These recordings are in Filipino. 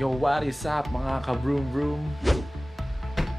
Yo, what is up mga ka-broom broom?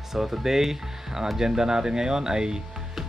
So today, ang agenda natin ngayon ay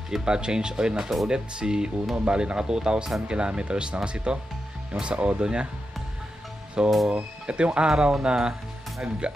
ipa-change oil na to ulit si Uno. Bali naka 2,000 kilometers na kasi to yung sa Odo niya. So, ito yung araw na nag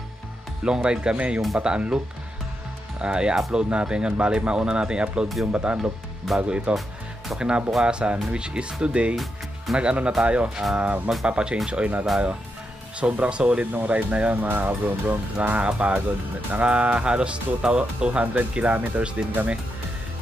long ride kami, yung Bataan Loop. Ah, i-upload natin yun. Bali mauna natin i-upload yung Bataan Loop bago ito. So kinabukasan, which is today, nag-ano na tayo, ah, magpapa-change oil na tayo. Sobrang solid nung ride na yon mga kabrom brom nakakapagod. Naka halos 200 kilometers din kami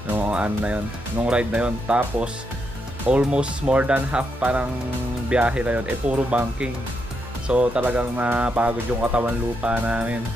nung ano na yon nung ride na yon tapos almost more than half parang biyahe na yon eh puro banking. So talagang napagod yung katawan lupa namin.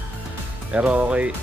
Pero okay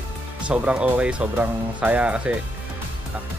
sobrang okay sobrang saya kasi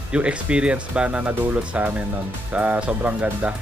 yung experience ba na nadulot sa amin nun sa sobrang ganda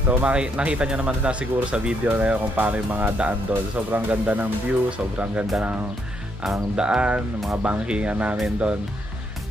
So maki- nakita nyo naman na siguro sa video na yun kung paano yung mga daan doon. Sobrang ganda ng view, sobrang ganda ng ang daan, mga bangkingan namin doon.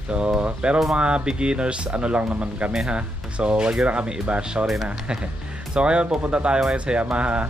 So, pero mga beginners, ano lang naman kami ha. So, wag yun lang kami iba, sorry na. so, ngayon pupunta tayo ngayon sa Yamaha.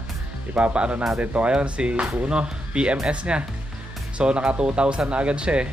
Ipapaano natin to ngayon si Uno, PMS niya. So, naka 2,000 na agad siya eh.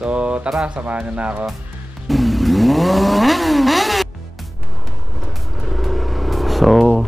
So, tara, samahan niyo na ako. So,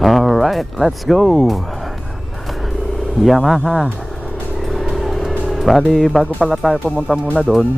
alright, let's go. Yamaha. Bali, bago pala tayo pumunta muna doon,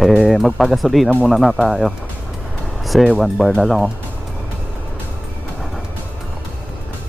eh, magpagasolina muna na tayo. Kasi one bar na lang oh.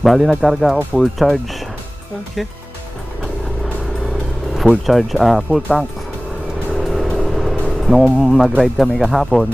Bali, nagkarga ako full charge. Okay. Full charge, ah, full tank. Nung nag-ride kami kahapon,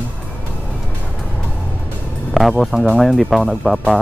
tapos hanggang ngayon di pa ako nagpapa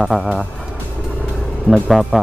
nagpapa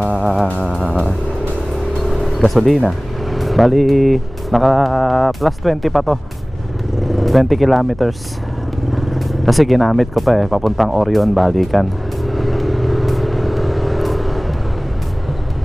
gasolina. Bali naka plus 20 pa to. 20 kilometers. Kasi ginamit ko pa eh papuntang Orion balikan.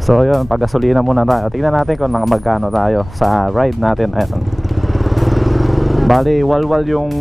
So yun, pag gasolina muna tayo. Tingnan natin kung magkano tayo sa ride natin. Ayun. Bali walwal yung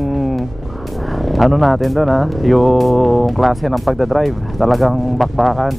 ano natin doon ha yung klase ng pagdadrive. Talagang bakbakan.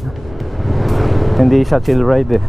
Hindi siya chill ride eh.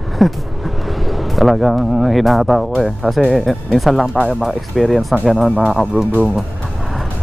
Talagang hinata ko eh. Kasi minsan lang tayo maka-experience ng gano'n mga kabroom broom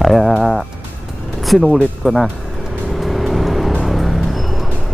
kaya sinulit ko na.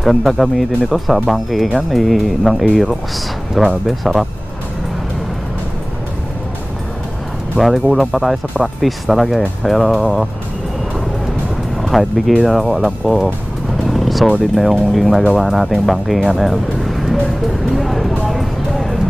Ganda gamitin ito sa bankingan eh, ng Aerox. Grabe sarap. Bali kulang pa tayo sa practice talaga eh. Pero kahit beginner ako alam ko solid na yung, yung nagawa nating bankingan na yan.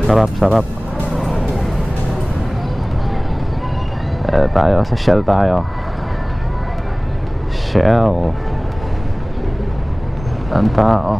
Sarap sarap. Eh, tayo sa shell tayo. Shell. Ang tao.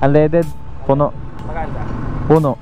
Unleaded puno. Maganda. puno.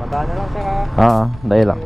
Baba na lang siya. ah dahil lang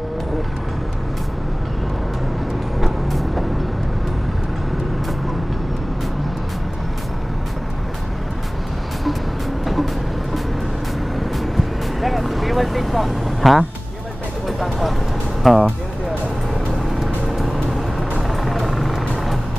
Teka, K1 po. ha K1 full tank po. oo Zero zero.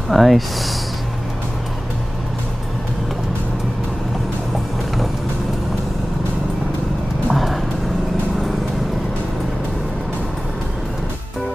Nice.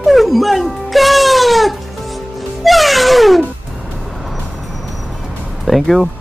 Oh my God! Wow! Thank you.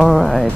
All right.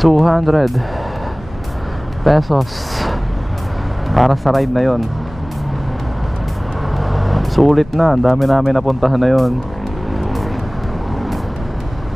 Two hundred pesos para sa ride na yon. Sulit na, ang dami namin napuntahan na yon.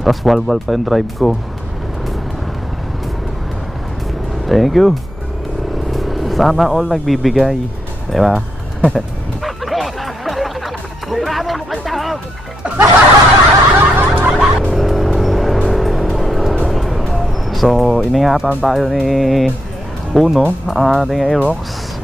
Tapos walwal pa yung drive ko Thank you Sana all nagbibigay Diba? so iningatan tayo ni Uno Ang ating Aerox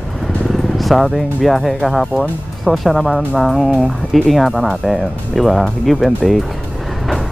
Sa ating biyahe kahapon So siya naman ang iingatan natin Diba? Give and take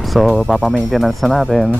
So, papa-maintenance na natin.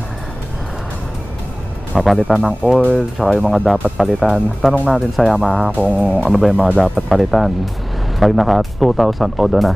Papalitan ng oil, tsaka yung mga dapat palitan. Tanong natin sa Yamaha kung ano ba yung mga dapat palitan. Pag naka 2,000 odo na.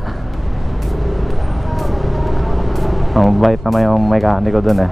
Ang bait naman yung mekaniko dun eh.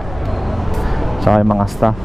Tsaka yung mga staff.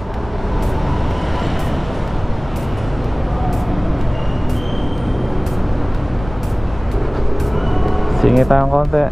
Singit tayong konti.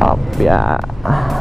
Apya. So,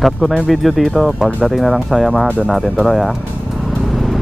cut ko na yung video dito. Pagdating na lang sa Yamaha, doon natin tuloy ah.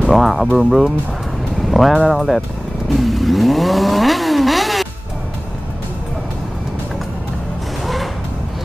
So mga ka-broom broom, mamaya na lang ulit.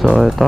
So ito,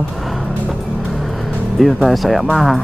dito tayo sa Yamaha.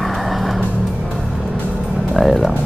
Ayun lang.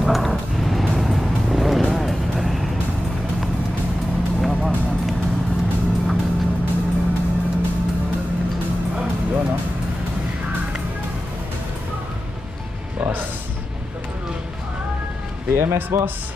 BMS boss.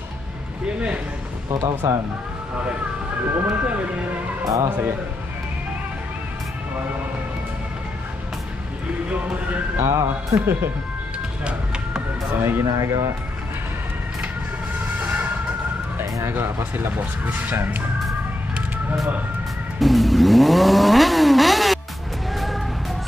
BMS. 2,000. Okay. Buko mo na siya. Ah, sige. Ah. so may ginagawa. May ginagawa pa sila boss Christian.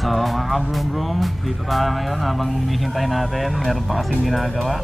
So mga ka-broom broom, dito tayo ngayon habang hinihintay natin. Meron pa kasing ginagawa.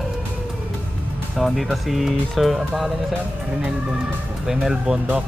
So andito si Sir, ang pangalan niya sir? Renel Bondo. Renel Bondok.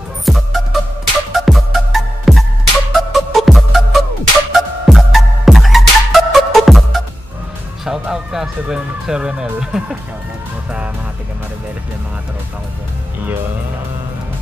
Shout out ka si, Ren si Renel. Shoutout mo sa mga tiga Maribeles yung mga tropa ko po. Iyon.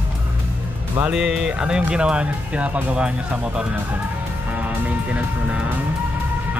Bali, ano yung ginawa niyo, pinapagawa niyo sa motor niyo sir? Ah, maintenance mo ng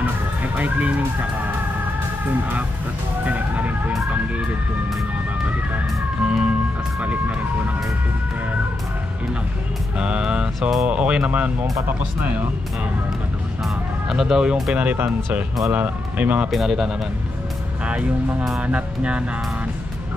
ano po, FI cleaning saka tune up, tapos check na rin panggilid kung may mga papalitan. Mm. Tapos palit na rin po ng air filter. Yun lang po. Ah, so okay naman, mukhang patapos na yun. Um, patapos na ako. Ano daw yung pinalitan sir? Wala, may mga pinalitan naman. Ah, yung mga nut niya na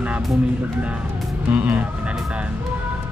na bumilog na Mm-mm. kaya pinalitan.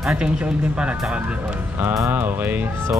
Ah, change oil din pala, tsaka gear oil. Ah, okay. So,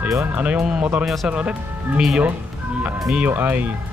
ayun. Ano yung motor niya sir ulit? Mio? Mio. Ah, Mio i.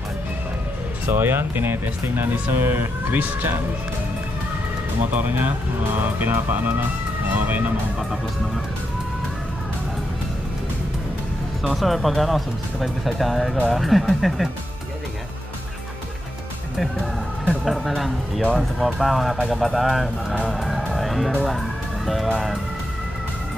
125. So ayan, tinetesting na ni Sir Christian Yung motor niya, uh, pinapaano na Okay na, mukhang patapos na nga So sir, pag ano, subscribe sa channel ko ha Galing ha? Support na lang. Iyon, suporta mga taga-bataan Ah, okay. Number one. Number one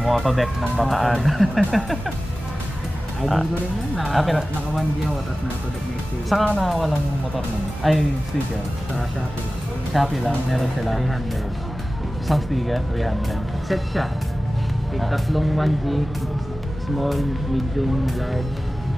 Motodeck ng bataan Idol ko rin yun. Naka, Ah, pina- naka 1G ako, tapos nakatulog next week. Saan ka nakawalang motor nun? Ay, sticker Sa Shopee. Shopee lang, meron sila 300. Isang sticker, 300 Set siya. May Ah. tatlong 1G, small, medium, large.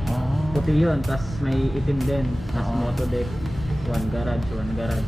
Oh. Puti yun, tapos may itim din. Tapos Oo. motodeck, one garage, one garage.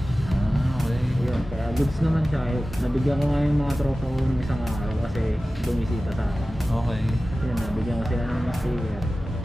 Yun, kaya goods naman siya. Eh, Nabigyan ko nga yung mga tropa ko ng isang araw kasi bumisita sa akin. Okay Yun, nabigyan ko sila ng mga sticker.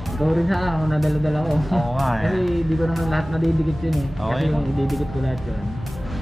Ikaw rin sa ako, nadala-dala ko. Oo nga eh. Kasi di ko naman lahat nadidikit yun eh. Okay. Kasi yung ididikit ko lahat yun.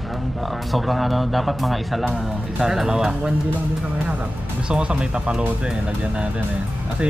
Parang papano. sobrang ano, dapat mga isa lang, ano, isa, Isa dalawa. Isang 1G lang din sa may harap. Gusto ko sa may tapalodo eh, lagyan natin eh. Kasi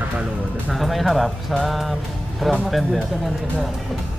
Kapalood. sa may harap, sa front fender. sa sa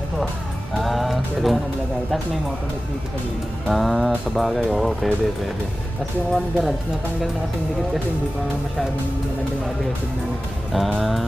ito. Ah, Kailangan naglagay. Tapos may motodeck dito sa gilid. ah, sa bagay, oo, pwede, pwede. Tapos yung one garage, natanggal na kasi yung dikit kasi hindi pa masyadong maganda yung adhesive na Ah,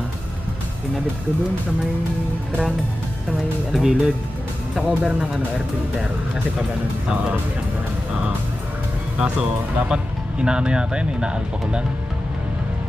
Pinabit ko dun sa may crank, sa may ano, sa gilid. sa cover ng ano, air filter. Kasi pag ganun, isang Oo. garage siyang ganun. Oo. Kaso, dapat inaano yata yun, ina-alcoholan.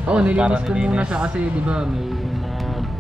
Oo, oh, nilinis ko muna siya kasi di ba may mga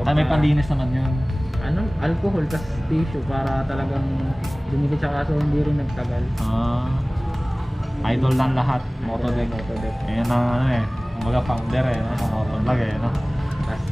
Ah, may panlinis naman yun. Ano, alcohol tas tissue para talagang dumikit siya kaso hindi rin nagtagal. Ah, idol lang lahat, motodeck. Motodeck. Ayan ang ano eh, mga founder eh, no? sa motovlog eh, no? Tas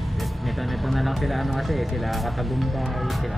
nito nito na lang sila ano kasi sila katagumpay, sila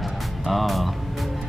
Oo.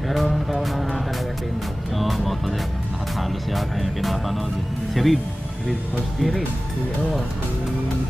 pero ang kauna-una talaga si Mo. Oo, oh, motodeck. Lahat halos yata yung pinapanood eh. Si Reed. Reed First Si Reed, si oh,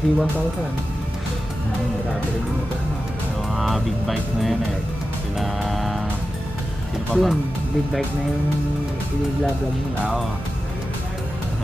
si C1000. Mm, grabe rin na. Yung mga big bike na yan eh. Sila... Sino pa ba? Soon, big bike na yung Biniblabla mo na. Oo.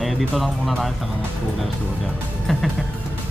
Eh, dito lang muna tayo sa mga scooter-scooter.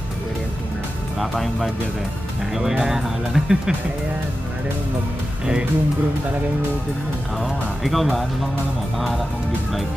Experience mo na. Wala tayong budget eh. Gawin na mahalan. Ayan, mali mo mag Eh. mag-broom-broom talaga yung mood mo. Oo nga. Ikaw ba? Ano bang ano mo? Pangarap mong big bike?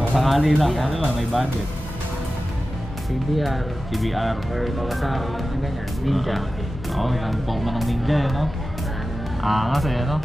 O sakali lang. Ano ba? May budget. CBR CBR. or Kawasaki, yung ganyan. Ninja. Oo, yung pong man ng ninja eh, no? Angas eh, no?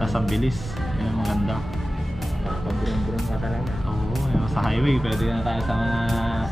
Tapos ang bilis. Yan ang maganda. Papabroom-broom ka talaga. Oo, yung sa highway. Pwede na tayo sa mga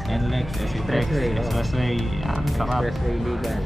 NLEX, SCTEX, Expressway, oo. Expressway. Yan, sarap. Expressway legal.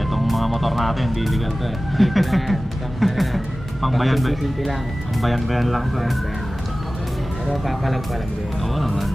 Etong mga motor natin, hindi legal to eh. Simple lang yan. Pang ano lang. Pang bayan ba? Simple lang. To eh. Pero papalag-palag din. Oo naman.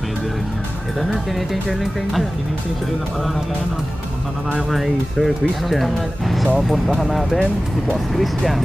Pwede rin yan. Ito na, tinechange yung link Ay, sinisensyo lang pala natin ano. Punta na tayo kay Sir pangalan? So, puntahan natin si Boss Christian.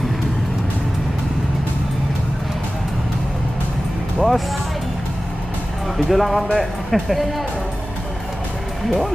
Boss! Video lang konti. Yun.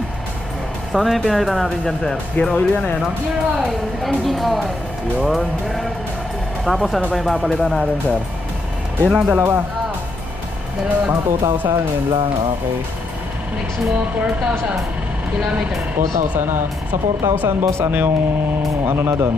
So, ano yung pinalitan natin dyan, sir? Gear oil yan eh, no? Gear oil, engine oil. Yun. Tapos ano pa yung papalitan natin, sir? Yun lang, dalawa. Dalawa. Pang 2,000, yun lang. Okay. Next mo, 4,000 kilometer. 4,000 na. Sa 4,000, boss, ano yung ano na doon?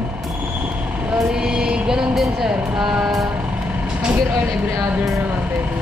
Bali, ganun din sir. Ah, ang gear oil every other naman pwede.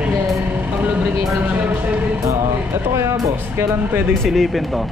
Then, pang lubricate lang naman. Oo. Ito kaya, boss, kailan pwedeng silipin to?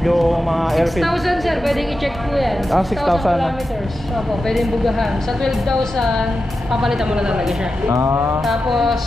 Yung mga air fit. 6,000 sir, pwedeng i-check po yan. Ah, 6,000. kilometers. Opo, pwedeng bugahan. Sa 12,000, papalitan mo na talaga siya. Ah, Tapos,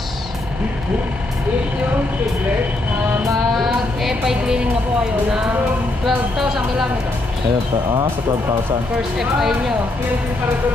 ah, mag-FI cleaning na po kayo ng 12,000 kilometers. ayun to. Ah, sa 12,000. First FI nyo.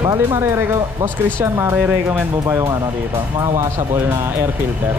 Bali, marireco- Boss Christian, marirecommend mo ba yung ano dito? Mga washable na air filter?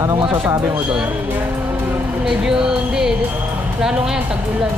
Anong masasabi mo doon? Medyo hindi. Lalo ngayon, tag-ulan.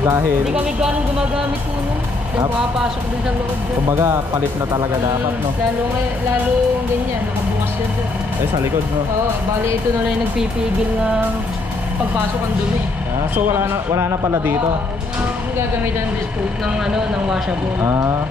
Dahil, Hindi kami ganun gumagamit po nun. Ah. pumapasok din sa loob. dyan. kumbaga, palit na talaga dapat, no? Lalo, ngay- lalo ganyan, nakabukas yan sir. Eh, sa likod, no? Oo, eh, bali ito na lang yung nagpipigil ng pagpasok ang dumi. Ah, so, wala na, wala na pala dito? Oo, ang gagamitan din po ng ano, ng washable. Ah,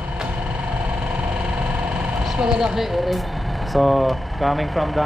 Mas maganda kasi orange. So, coming from the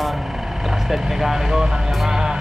trusted mekaniko ng Yamaha,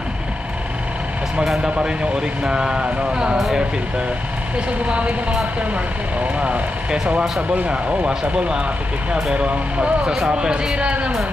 maganda pa rin yung orig na ano na Oo. air filter. Kaysa gumamit ng mga aftermarket. Oo nga. Kaysa washable nga. Oh, washable makakatipid nga pero ang Oo, kung magsasuffer. masira naman,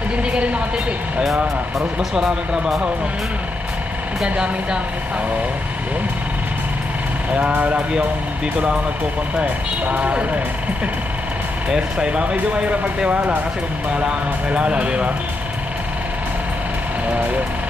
eh, hindi ka rin makatipid. Kaya nga, mas, mas maraming trabaho, no? Mm. Dadaming-dami pa. Oo, yun. Kaya lagi akong dito lang ako nagpupunta eh. Sa ano eh. Kaya sa iba, medyo mahirap magtiwala kasi kung wala kang kilala, di ba? Kaya yun.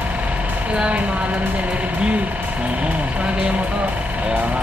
Kailangan may mga alam din, may review. Mm. Sa mga ganyan motor. Kaya nga.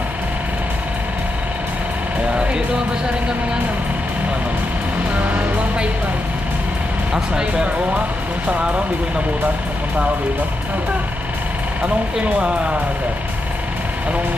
Kaya, Ay, lumabas na rin kami ng ano, ano, ah, 155. ah, sniper. Sniper. Oo nga, yung isang araw, hindi ko inabutan. Napunta ako dito. Oh. Anong kinuha, sir? Anong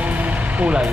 kulay?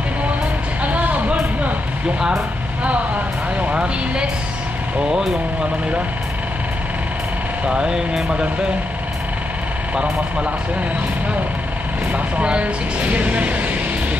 Kinuha na, ano, ano, gold na. Yung R? Oo, ah. Ah, yung R? Keyless. Oo, yung ano nila. Kaya yung ngayon maganda eh. Parang mas malakas yun eh. Oo. Lakas ng Dahil 6 gear na siya.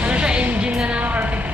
Ano siya, engine na ng R15.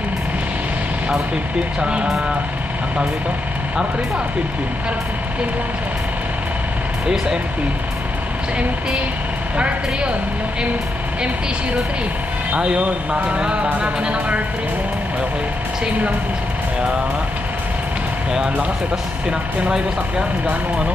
R15 tsaka Hmm. ang tawag ito? R3 ba? R15? R15 lang siya. Eh, sa MT. Sa MT, R3 yun. Yung M MT-03. Ah, yun. Makina, Ah, makina ng R3. Oh, okay. Same lang po siya. Kaya nga. Kaya ang lakas eh. Tapos tinry ko sakyan. Ang gaano ano.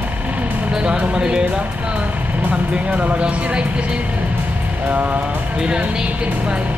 Maganda. Gaano manibela? Oo. Yung handling niya talagang. Easy ride kasi. Kaya feeling, naked bike.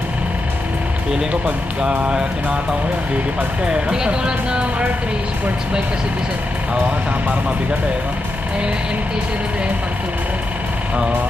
feeling ko pag uh, kinakataw mo yan, lilipad ka eh. No? Hindi ka tulad ng R3, sports bike kasi design. Oo, kasi ang parang mabigat eh. No? Yung MT-03 yung pagtulog. Oo.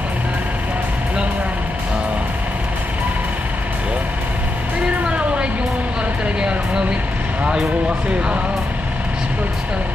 Long run. Oo. Yun. Pwede naman long ride yung R3 kaya lang ngawit. Ah, ayoko kasi. No? Oo. Sports talaga.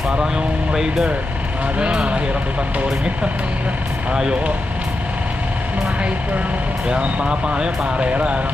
Parang yung Raider. Ah, gano'n, Mm. nakahirap yun. Mahirap. Ah, ayoko. Mga hyper mo. Kaya ang mga pang ano yun, pangarera. Ano?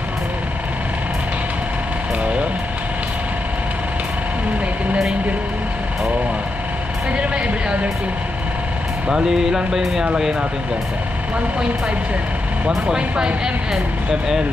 So, yun. Hmm, may na rin yun. Oo nga. Pwede naman every other thing. Bali, ilan ba yung nilalagay natin dyan, sir? 1.5 siya. 1.5 ml. ml.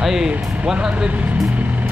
Ay, 150.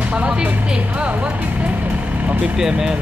Parang 150. Ah, 150 50 ml.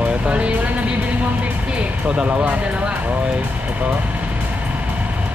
So, ito. Bali, wala nabibili mo ang 50 eh. Ito, dalawa. Kaya dalawa. Okay, ito.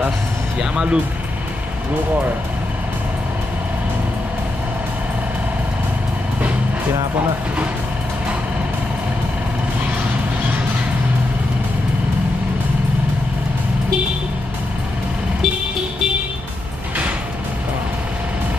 Tapos, Yamalube. Bluecor. Tinapon na.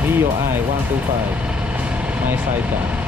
Rio I 125 Nice side ka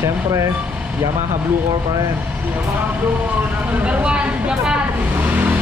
Siyempre Yamaha Blue Core pa rin Number 1, Japan.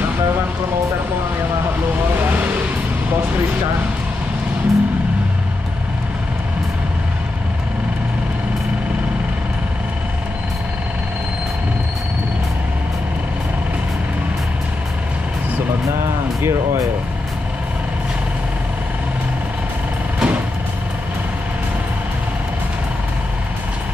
Number one promoter po ng Yamaha Blue Core ah. Boss Christian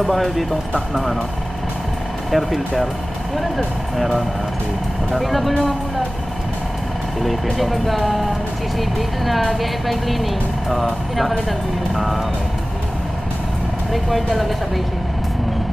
May tinda ba kayo ditong stock ng ano? Air filter? Meron doon. Meron, ah. Magkano? Available naman po lahat. Silipin Kasi pag uh, nagsisib dito na BFI cleaning, Ah, pinapalitan ko yun. Ah, okay. Required talaga sa basic. Hmm.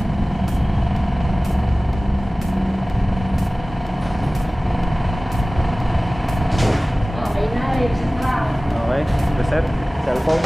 Okay na, reset na. Okay, reset. Cellphone.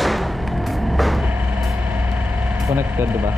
Connected, di ba?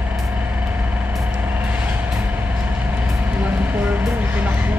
1.4 doon, tinakbo.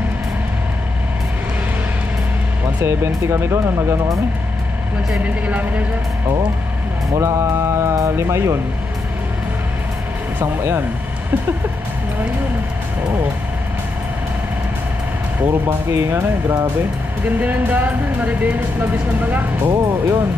170 kami doon, nung nagano kami. 170 kilometers sir. Oo. Mula lima yun. Isang, ayan. Ayun. Oo. Puro bankingan eh, grabe. Ganda ng daan doon, maribelis, mabis ng baga. Oo, yun.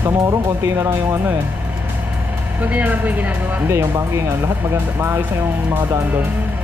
Sa Morong, konti na lang yung ano eh. Kunti na lang po yung ginagawa. Hindi, yung bankingan. Lahat maganda, maayos na yung mga daan doon. Mm,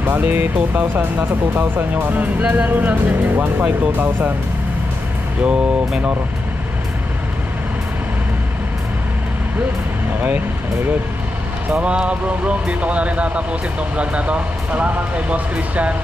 Bali, 2,000, nasa 2,000 yung ano. Mm, lalaro lang yan. 1,500, 2,000. Yung menor. Good. Okay, very good. So mga ka-brom-brom, dito ko na rin tatapusin tong vlog na to. Salamat kay Boss Christian.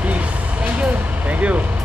Peace. Thank you. Thank you.